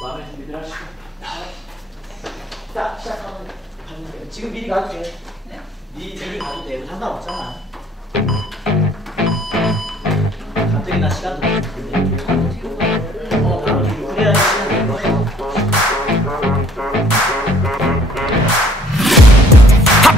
마음의 준비들 하시고. 자, 시작하면 가면 돼요. 지금 미리 가도 돼. 네. 미리, 미리 가도 돼. 상관없잖아.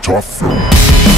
tough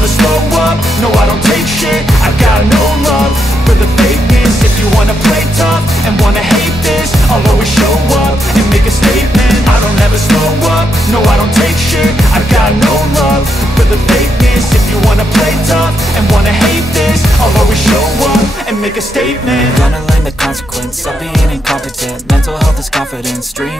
I don't ever slow up, no I don't take shit. I've got no love for the fakeness. If you wanna play tough and wanna hate this I'll always show up and make a statement. I don't ever slow up, no I don't take shit. I've got no love for the fakeness. If you wanna play tough and wanna hate this I'll always show up and make a statement. Gonna learn the consequence of being incompetent. Mental health is confidence, dreams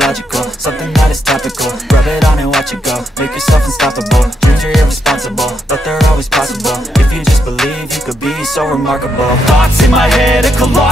illogical, something that is topical. Rub it on and watch it go, make yourself unstoppable. Dreams are irresponsible, but they're always possible. If you just believe, you could be so remarkable. Thoughts in my head,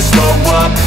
never slow up.